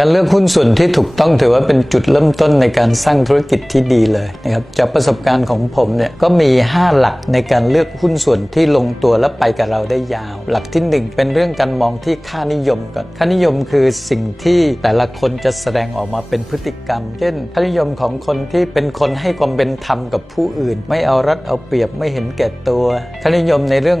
การเลือกหุ้นส่วนที่ถูกต้องถือว่าเป็นจุดเริ่มต้นในการสร้างธุรกิจที่ดีเลยนะครับจากประสบการณ์ของผมเนี่ยก็มี 5 หลักในการเลือกหุ้นส่วนที่ลงตัวและไปกับเราได้ยาว หลักที่ 1 เป็นเรื่องการมองที่ค่านิยมก่อนค่านิยมคือสิ่งที่แต่ละคนจะแสดงออกมาเป็นพฤติกรรม เช่นค่านิยมของคนที่เป็นคนให้ความเป็นธรรมกับผู้อื่น ไม่เอารัดเอาเปรียบไม่เห็นแก่ตัวค่านิยมในเรื่อง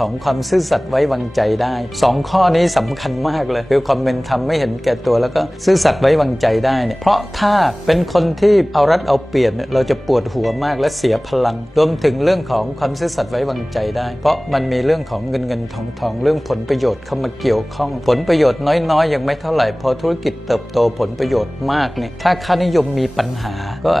ของความซื่อสัตย์ไว้วางใจได้สองข้อนี้สำคัญมากเลยคือความเป็นธรรมไม่เห็นแก่ตัวแล้วก็ซื่อสัตย์ไว้วางใจได้เนี่ยเพราะถ้าเป็นคนที่เอารัดเอาเปรียบเนี่ยเราจะปวดหัวมากและเสียพลัง รวมถึงเรื่องของความซื่อสัตย์ไว้วางใจได้ เพราะมันมีเรื่องของเงินเงินทองทองเรื่องผลประโยชน์เข้ามาเกี่ยวข้อง ผลประโยชน์น้อยๆยังไม่เท่าไหร่พอธุรกิจเติบโตผลประโยชน์มากเนี่ยถ้าค่านิยมมีปัญหา ก็อ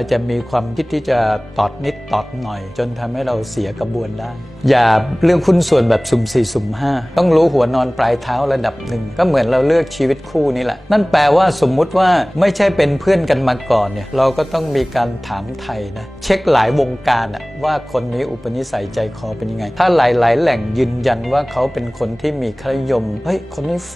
าจจะมีความคิดที่จะตอดนิดตอดหน่อย จนทำให้เราเสียกระบวนได้ อย่าเลือกหุ้นส่วนแบบสุ่มสี่สุ่มห้าต้องรู้หัวนอนปลายเท้าระดับหนึ่งก็เหมือนเราเลือกชีวิตคู่นี่แหละ นั่นแปลว่าสมมุติว่าไม่ใช่เป็นเพื่อนกันมาก่อนเนี่ยเราก็ต้องมีการถามไทยนะเช็คหลายวงการอะว่าคนนี้อุปนิสัยใจคอเป็นยังไง ถ้าหลายๆ แหล่งยืนยันว่าเขาเป็นคนที่มีคยมเฮ้ยคนนี้แฟ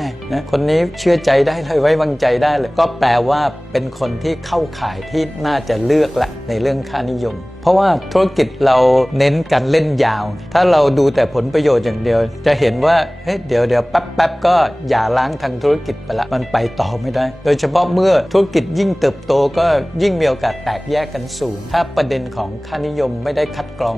ร์นะคนนี้เชื่อใจได้เลยไว้วางใจได้เลย ก็แปลว่าเป็นคนที่เข้าข่ายที่น่าจะเลือกละในเรื่องค่านิยมเพราะว่าธุรกิจเราเน้นการเล่นยาว ถ้าเราดูแต่ผลประโยชน์อย่างเดียว จะเห็นว่า เฮ้ย เดี๋ยวเดี๋ยวแป๊บแป๊บก็อย่าล้างทางธุรกิจไปละ มันไปต่อไม่ได้โดยเฉพาะเมื่อธุรกิจยิ่งเติบโตก็ยิ่งมีโอกาสแตกแยกกันสูง ถ้าประเด็นของค่านิยมไม่ได้คัดกรอง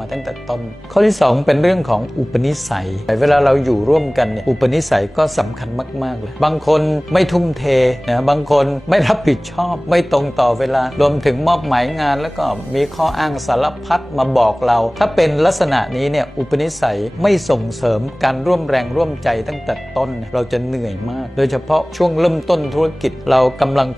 มาตั้งแต่ต้น ข้อที่ 2 เป็นเรื่องของอุปนิสัย เวลาเราอยู่ร่วมกันเนี่ยอุปนิสัยก็สำคัญมากๆเลย บางคนไม่ทุ่มเทนะบางคนไม่รับผิดชอบ ไม่ตรงต่อเวลารวมถึงมอบหมายงาน แล้วก็มีข้ออ้างสารพัดมาบอกเรา ถ้าเป็นลักษณะนี้เนี่ยอุปนิสัยไม่ส่งเสริมการร่วมแรงร่วมใจตั้งแต่ต้น เราจะเหนื่อยมาก โดยเฉพาะช่วงเริ่มต้นธุรกิจเรากำลัง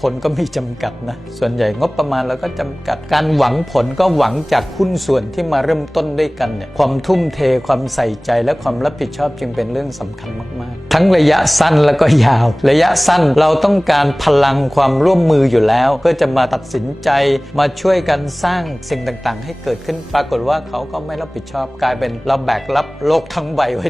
คนก็มีจำกัดนะ ส่วนใหญ่งบประมาณเราก็จำกัด การหวังผลก็หวังจากหุ้นส่วนที่มาเริ่มต้นด้วยกันเนี่ย ความทุ่มเท ความใส่ใจ และความรับผิดชอบจึงเป็นเรื่องสำคัญมากๆ ทั้งระยะสั้นแล้วก็ยาว ระยะสั้นเราต้องการพลังความร่วมมืออยู่แล้ว เพื่อจะมาตัดสินใจ มาช่วยกันสร้างสิ่งต่างๆ ให้เกิดขึ้น ปรากฏว่าเขาก็ไม่รับผิดชอบ กลายเป็นเราแบกรับโลกทั้งใบไว้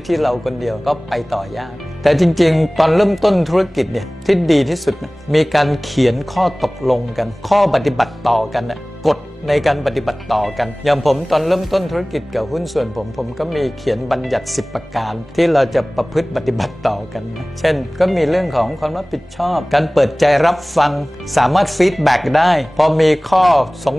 ที่เราคนเดียว ก็ไปต่อยาก แต่จริงๆ ตอนเริ่มต้นธุรกิจเนี่ยที่ดีที่สุด มีการเขียนข้อตกลงกัน ข้อปฏิบัติต่อกันกฎ ในการปฏิบัติต่อกัน อย่างผมตอนเริ่มต้นธุรกิจกับหุ้นส่วนผมผมก็มีเขียนบัญญัติ 10 ประการ ที่เราจะประพฤติปฏิบัติต่อกัน เช่น ก็มีเรื่องของความรับผิดชอบ การเปิดใจรับฟังสามารถฟีดแบ็กได้ พอมีข้อสง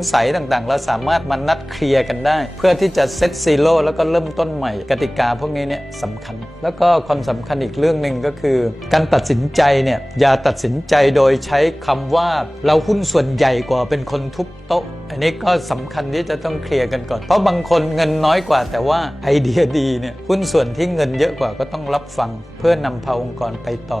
สัยต่างๆ เราสามารถมานัดเคลียร์กันได้ เพื่อที่จะเซตซีโร่แล้วก็เริ่มต้นใหม่ กติกาพวกนี้เนี่ยสำคัญ แล้วก็ความสำคัญอีกเรื่องหนึ่งก็คือ การตัดสินใจเนี่ยอย่าตัดสินใจโดยใช้คำว่าเราหุ้นส่วนใหญ่กว่าเป็นคนทุบโต๊ะอันนี้ก็สำคัญที่จะต้องเคลียร์กันก่อน เพราะบางคนเงินน้อยกว่า แต่ว่าไอเดียดีเนี่ยหุ้นส่วนที่เงินเยอะกว่าก็ต้องรับฟัง เพื่อนำพาองค์กรไปต่อ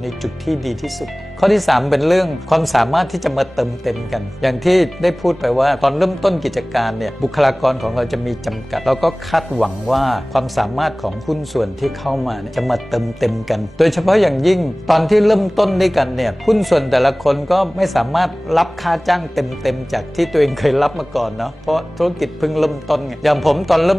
ในจุดที่ดีที่สุด ข้อที่ 3 เป็นเรื่องความสามารถที่จะมาเติมเต็มกัน อย่างที่ได้พูดไปว่าตอนเริ่มต้นกิจการเนี่ยบุคลากรของเราจะมีจำกัด เราก็คาดหวังว่าความสามารถของหุ้นส่วนที่เข้ามาเนี่ยจะมาเติมเต็มกัน โดยเฉพาะอย่างยิ่งตอนที่เริ่มต้นด้วยกันเนี่ยหุ้นส่วนแต่ละคนก็ไม่สามารถรับค่าจ้างเต็มๆจากที่ตัวเองเคยรับมาก่อนเนาะเพราะธุรกิจเพิ่งเริ่มต้นไงอย่างผมตอนเริ่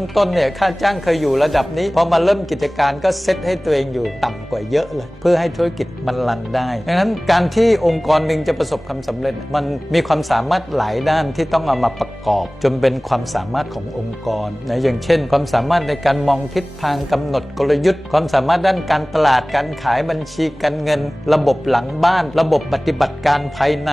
มต้นเนี่ยค่าจ้างเคยอยู่ระดับนี้พอมาเริ่มกิจการก็เซตให้ตัวเองอยู่ต่ำกว่าเยอะเลยเพื่อให้ธุรกิจมันรันได้ดังนั้นการที่องค์กรหนึ่งจะประสบความสำเร็จ มันมีความสามารถหลายด้านที่ต้องเอามาประกอบ จนเป็นความสามารถขององค์กรนะอย่างเช่น ความสามารถในการมองทิศทางกำหนดกลยุทธ์ ความสามารถด้านการตลาดการขายบัญชีการเงิน ระบบหลังบ้าน ระบบปฏิบัติการภายใน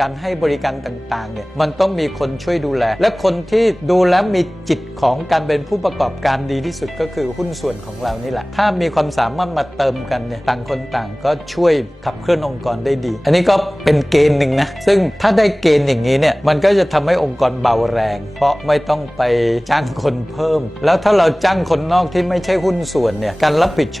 การให้บริการต่างๆเนี่ยมันต้องมีคนช่วยดูแล และคนที่ดูแลมีจิตของการเป็นผู้ประกอบการดีที่สุดก็คือหุ้นส่วนของเรานี่แหละ ถ้ามีความสามารถมาเติมกันเนี่ยต่างคนต่างก็ช่วยขับเคลื่อนองค์กรได้ดี อันนี้ก็เป็นเกณฑ์หนึ่งนะ ซึ่งถ้าได้เกณฑ์อย่างนี้เนี่ยมันก็จะทำให้องค์กรเบาแรง เพราะไม่ต้องไปจ้างคนเพิ่ม แล้วถ้าเราจ้างคนนอกที่ไม่ใช่หุ้นส่วนเนี่ยการรับผิดช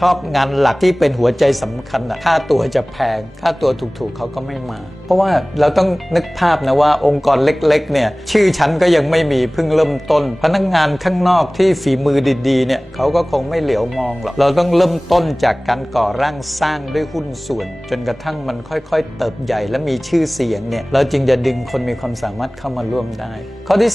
อบงานหลักที่เป็นหัวใจสำคัญอะค่าตัวจะแพง ค่าตัวถูกๆเขาก็ไม่มา ราะว่าเราต้องนึกภาพนะว่าองค์กรเล็กๆเนี่ยชื่อฉันก็ยังไม่มีเพิ่งเริ่มต้น พนักงานข้างนอกที่ฝีมือดีๆเนี่ยเขาก็คงไม่เหลียวมองหรอกเราต้องเริ่มต้นจากการก่อร่างสร้างด้วยหุ้นส่วน จนกระทั่งมันค่อยๆ เติบใหญ่และมีชื่อเสียงเนี่ยเราจึงจะดึงคนมีความสามารถเข้ามาร่วมได้ ข้อที่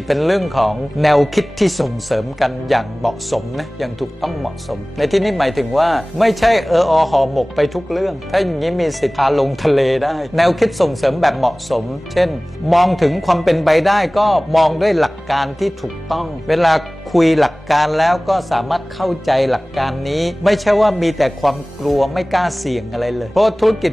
4 เป็นเรื่องของแนวคิดที่ส่งเสริมกันอย่างเหมาะสมนะอย่างถูกต้องเหมาะสม ในที่นี้หมายถึงว่าไม่ใช่เอออหอหมกไปทุกเรื่อง ถ้าอย่างนี้มีสิทธาลงทะเลได้ แนวคิดส่ง่งเสริมแบบเหมาะสม เช่น มองถึงความเป็นไปได้ก็มองด้วยหลักการที่ถูกต้อง เวลาคุยหลักการแล้วก็สามารถเข้าใจหลักการนี้ ไม่ใช่ว่ามีแต่ความกลัวไม่กล้าเสี่ยงอะไรเลย เพราะธุรกิจ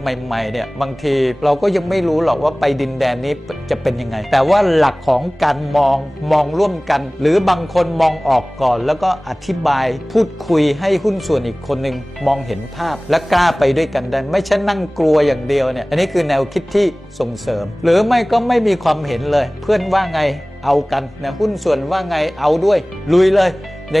ใหม่ๆเนี่ยบางทีเราก็ยังไม่รู้หรอกว่าไปดินแดนนี้จะเป็นยังไง แต่ว่าหลักของการมองมองร่วมกัน หรือบางคนมองออกก่อน แล้วก็อธิบายพูดคุยให้หุ้นส่วนอีกคนหนึ่งมองเห็นภาพและกล้าไปด้วยกันได้ไม่ใช่นั่งกลัวอย่างเดียวเนี่ยอันนี้คือแนวคิดที่ส่งเสริม หรือไม่ก็ไม่มีความเห็นเลย เพื่อนว่าไงเอากันนะหุ้นส่วนว่าไงเอาด้วย ลุยเลย อย่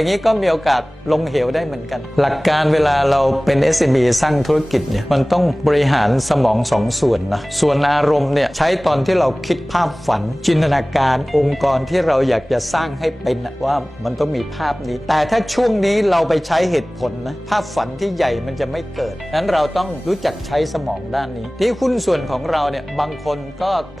างนี้ก็มีโอกาสลงเหวได้เหมือนกัน หลักการเวลาเราเป็น SME สร้างธุรกิจเนี่ยมันต้องบริหารสมองสองส่วนนะส่วนอารมณ์เนี่ยใช้ตอนที่เราคิดภาพฝัน จินตนาการองค์กรที่เราอยากจะสร้างให้เป็นว่ามันต้องมีภาพนี้ แต่ถ้าช่วงนี้เราไปใช้เหตุผลนะภาพฝันที่ใหญ่มันจะไม่เกิดนั้นเราต้องรู้จักใช้สมองด้านนี้ ที่หุ้นส่วนของเราเนี่ยบางคนก็ถ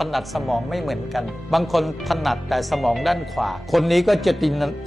นัดสมองไม่เหมือนกัน บางคนถนัดแต่สมองด้านขวา คนนี้ก็จะ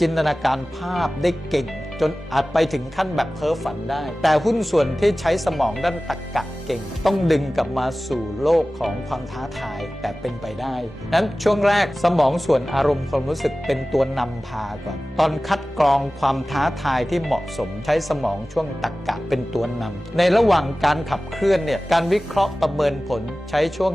จินตนาการภาพได้เก่ง จนอาจไปถึงขั้นแบบเพ้อฝันได้ แต่หุ้นส่วนที่ใช้สมองด้านตรรกะเก่ง ต้องดึงกลับมาสู่โลกของความท้าทายแต่เป็นไปได้นั้นช่วงแรกสมองส่วนอารมณ์ความรู้สึกเป็นตัวนำพาก่อน ตอนคัดกรองความท้าทายที่เหมาะสมใช้สมองช่วงตรรกะเป็นตัวนำในระหว่างการขับเคลื่อนเนี่ยการวิเคราะห์ประเมินผลใช้ช่วง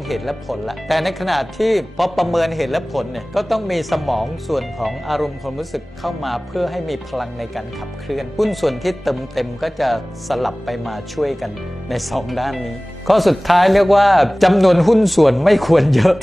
เหตุและผลละแต่ในขณะที่พอประเมินเหตุและผลเนี่ยก็ต้องมีสมองส่วนของอารมณ์ความรู้สึกเข้ามาเพื่อให้มีพลังในการขับเคลื่อน หุ้นส่วนที่เติมเต็มก็จะสลับไปมาช่วยกันในสองด้านนี้ ข้อสุดท้ายเรียกว่าจำนวนหุ้นส่วนไม่ควรเยอะ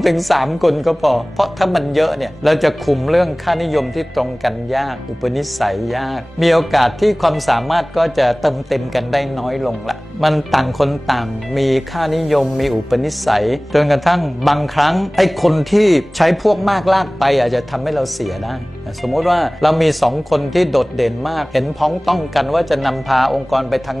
2-3 คนก็พอ เพราะถ้ามันเยอะเนี่ยเราจะคุมเรื่องค่านิยมที่ตรงกันยาก อุปนิสัยยาก มีโอกาสที่ความสามารถก็จะเติมเต็มกันได้น้อยลงละ มันต่างคนต่าง มีค่านิยมมีอุปนิสัยจนกระทั่งบางครั้งไอ้คนที่ใช้พวกมากลากไปอาจจะทำให้เราเสียได้สมมติว่าเรามี 2 คนที่โดดเด่นมาก เห็นพ้องต้องกันว่าจะนำพาองค์กรไปทาง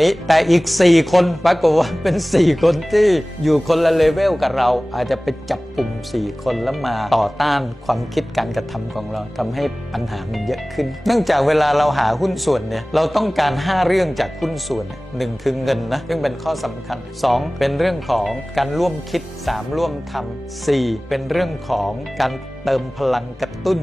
นี้ แต่อีก 4 คนปรากฏว่าเป็น 4 คนที่อยู่คนละเลเวลกับเรา อาจจะไปจับกลุ่ม 4 คนแล้วมาต่อต้านความคิดการกระทำของเราทำให้ปัญหามันเยอะขึ้น เนื่องจากเวลาเราหาหุ้นส่วนเนี่ยเราต้องการ 5 เรื่องจากหุ้นส่วนหนึ่งคือเงินนะซึ่งเป็นข้อสำคัญ 2 เป็นเรื่องของการร่วมคิด 3 ร่วมทำ4เป็นเรื่องของการ เติมพลังกระตุ้น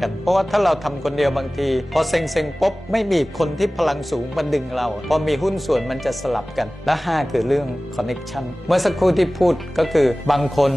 กัน เพราะว่าถ้าเราทำคนเดียวบางที พอเซ็งเซ็งปุ๊บไม่มีคนที่พลังสูงมาดึงเรา พอมีหุ้นส่วนมันจะสลับกัน และ 5 คือเรื่องคอนเน็ชันเมื่อสักครู่ที่พูดก็คือบางคน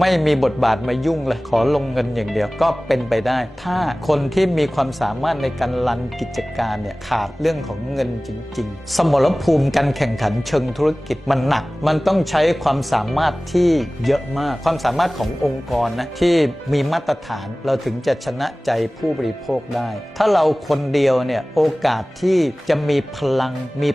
ไม่มีบทบาทมายุ่งเลยขอลงเงินอย่างเดียวก็เป็นไปได้ ถ้าคนที่มีความสามารถในการรันกิจการเนี่ยขาดเรื่องของเงินจริง ๆ สมรภูมิการแข่งขันเชิงธุรกิจมันหนัก มันต้องใช้ความสามารถที่เยอะมาก ความสามารถขององค์กรนะที่มีมาตรฐาน เราถึงจะชนะใจผู้บริโภคได้ ถ้าเราคนเดียวเนี่ยโอกาสที่จะมีพลังมี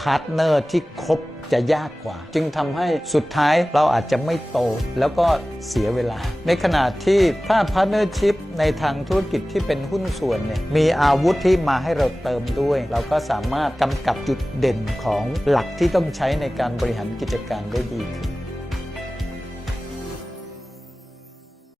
พาร์ทเนอร์ที่ครบจะยากกว่า จึงทำให้สุดท้ายเราอาจจะไม่โตแล้วก็เสียเวลา ในขณะที่ถ้าพาร์ n เนอร์ชิพในทางธุรกิจที่เป็นหุ้นส่วนเนี่ยมีอาวุธที่มาให้เราเติมด้วย เราก็สามารถกำกับจุดเด่นของหลักที่ต้องใช้ในการบริหารกิจการได้ดีขึ้น